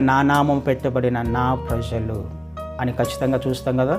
నా నామం పెట్టబడిన నా ప్రజలు అని ఖచ్చితంగా చూస్తాం కదా.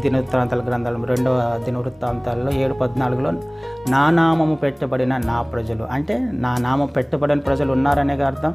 దినవృత్తాంతాల గ్రంథాలు రెండవ దినవృత్తాంతాల్లో ఏడు పద్నాలుగులో నా నామము పెట్టబడిన నా ప్రజలు. అంటే నా నామం పెట్టబడిన ప్రజలు ఉన్నారనే అర్థం.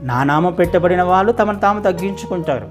నా నామం పెట్టబడిన వాళ్ళు తమను తాము తగ్గించుకుంటారు.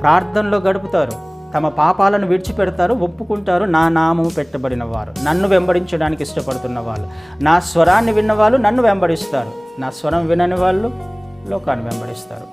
ప్రార్థనలో గడుపుతారు. తమ పాపాలను విడిచిపెడతారు ఒప్పుకుంటారు. నా నామము పెట్టబడిన వారు. నన్ను వెంబడించడానికి ఇష్టపడుతున్న వాళ్ళు. నా స్వరాన్ని విన్న వాళ్ళు నన్ను వెంబడిస్తారు. నా స్వరం వినని వాళ్ళు లోకాన్ని వెంబడిస్తారు.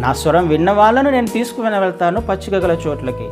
నా స్వరం విన్న వాళ్ళను నేను తీసుకుని వెళ్తాను పచ్చిక గల చోట్లకి.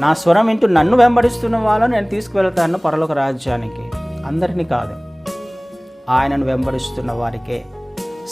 నా స్వరం వింటూ నన్ను వెంబడిస్తున్న వాళ్ళను నేను తీసుకువెళ్తాను పరలోక రాజ్యానికి. అందరినీ కాదు ఆయనను వెంబడిస్తున్న వారికే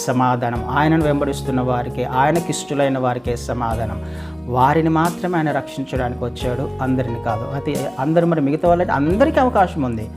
సమాధానం ఆయనను వెంబడిస్తున్న వారికే ఆయనకి ఇష్టలైన వారికే సమాధానం. వారిని మాత్రమే ఆయన రక్షించడానికి వచ్చాడు అందరిని కాదు. అయితే అందరు మరి మిగతా వాళ్ళంటే అందరికీ అవకాశం ఉంది.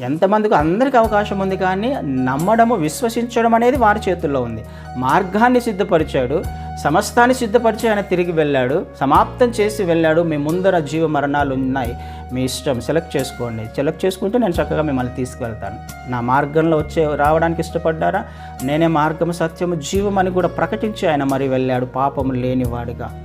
ఎంతమందికి అందరికీ అవకాశం ఉంది కానీ నమ్మడము విశ్వసించడం అనేది వారి చేతుల్లో ఉంది. మార్గాన్ని సిద్ధపరిచాడు సమస్తాన్ని సిద్ధపరిచి ఆయన తిరిగి వెళ్ళాడు సమాప్తం చేసి వెళ్ళాడు. మీ ముందర జీవ మరణాలు ఉన్నాయి. మీ ఇష్టం సెలెక్ట్ చేసుకోండి. సెలెక్ట్ చేసుకుంటే నేను చక్కగా మిమ్మల్ని తీసుకువెళ్తాను. నా మార్గంలో వచ్చే రావడానికి ఇష్టపడ్డారా? నేనే మార్గము సత్యము జీవం అని కూడా ప్రకటించి ఆయన మరి వెళ్ళాడు. పాపము లేనివాడిగా.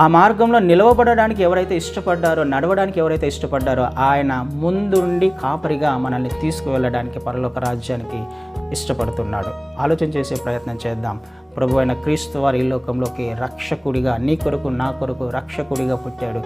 ఆ మార్గంలో నిలవబడడానికి ఎవరైతే ఇష్టపడ్డారో నడవడానికి ఎవరైతే ఇష్టపడ్డారో ఆయన ముందుండి కాపరిగా మనల్ని తీసుకువెళ్ళడానికి పరలోక రాజ్యానికి ఇష్టపడుతున్నాడు. ఆలోచన చేసే ప్రయత్నం చేద్దాం. ప్రభు అయిన క్రీస్తు వారి ఈ లోకంలోకి రక్షకుడిగా నీ కొరకు నా కొరకు రక్షకుడిగా పుట్టాడు.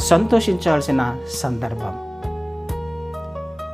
సంతోషించాల్సిన సందర్భం.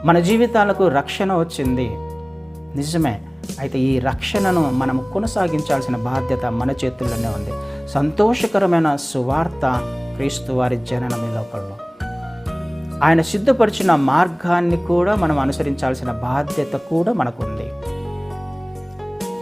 మన జీవితాలకు రక్షణ వచ్చింది. నిజమే. అయితే ఈ రక్షణను మనం కొనసాగించాల్సిన బాధ్యత మన చేతుల్లోనే ఉంది. సంతోషకరమైన సువార్త క్రీస్తు వారి జననం లోకంలో ఆయన సిద్ధపరిచిన మార్గాన్ని కూడా మనం అనుసరించాల్సిన బాధ్యత కూడా మనకుంది.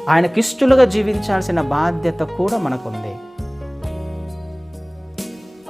ఆయనకిష్టులుగా జీవించాల్సిన బాధ్యత కూడా మనకుంది.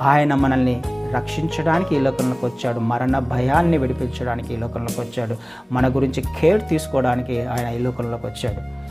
ఆయన మనల్ని రక్షించడానికి ఈ లోకంలోకి వచ్చాడు. మరణ భయాన్ని విడిపించడానికి ఈ లోకంలోకి వచ్చాడు. మన గురించి కేర్ తీసుకోవడానికి ఆయన ఈ లోకంలోకి వచ్చాడు.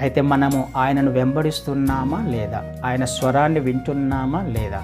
అయితే మనము ఆయనను వెంబడిస్తున్నామా లేదా? ఆయన స్వరాన్ని వింటున్నామా లేదా?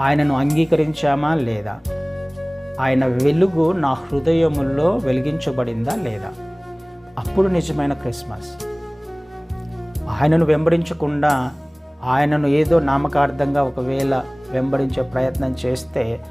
ఆయనను అంగీకరించామా లేదా? ఆయన వెలుగు నా హృదయముల్లో వెలిగించబడిందా లేదా? అప్పుడు నిజమైన క్రిస్మస్. ఆయనను వెంబడించకుండా ఆయనను ఏదో నామకార్థంగా ఒకవేళ వెంబడించే ప్రయత్నం చేస్తే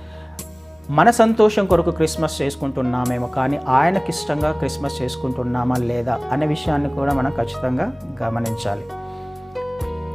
మన సంతోషం కొరకు క్రిస్మస్ చేసుకుంటున్నామేమో కానీ ఆయనకి ఇష్టంగా క్రిస్మస్ చేసుకుంటున్నామా లేదా అనే విషయాన్ని కూడా మనం ఖచ్చితంగా గమనించాలి.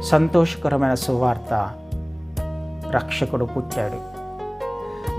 సంతోషకరమైన సువార్త రక్షకుడు పుట్టాడు.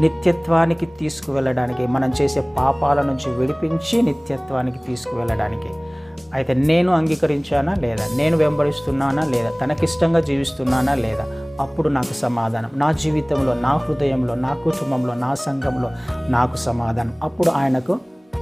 నిత్యత్వానికి తీసుకువెళ్ళడానికి మనం చేసే పాపాల నుంచి విడిపించి నిత్యత్వానికి తీసుకువెళ్ళడానికి. అయితే నేను అంగీకరించానా లేదా? నేను వెంబడిస్తున్నానా లేదా? తనకిష్టంగా జీవిస్తున్నానా లేదా? అప్పుడు నాకు సమాధానం. నా జీవితంలో నా హృదయంలో నా కుటుంబంలో నా సంఘంలో నాకు సమాధానం. అప్పుడు ఆయనకు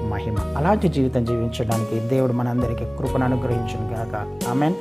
మహిమ. అలాంటి జీవితం జీవించడానికి దేవుడు మనందరికీ కృపను అనుగ్రహించును గాక ఆమెన్.